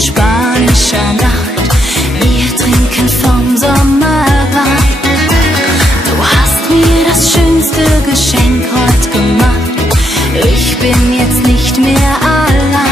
spanischer Nacht. Wir trinken vom Sommerwein. Du hast mir das schönste Geschenk heute gemacht. Ich bin jetzt nicht mehr allein.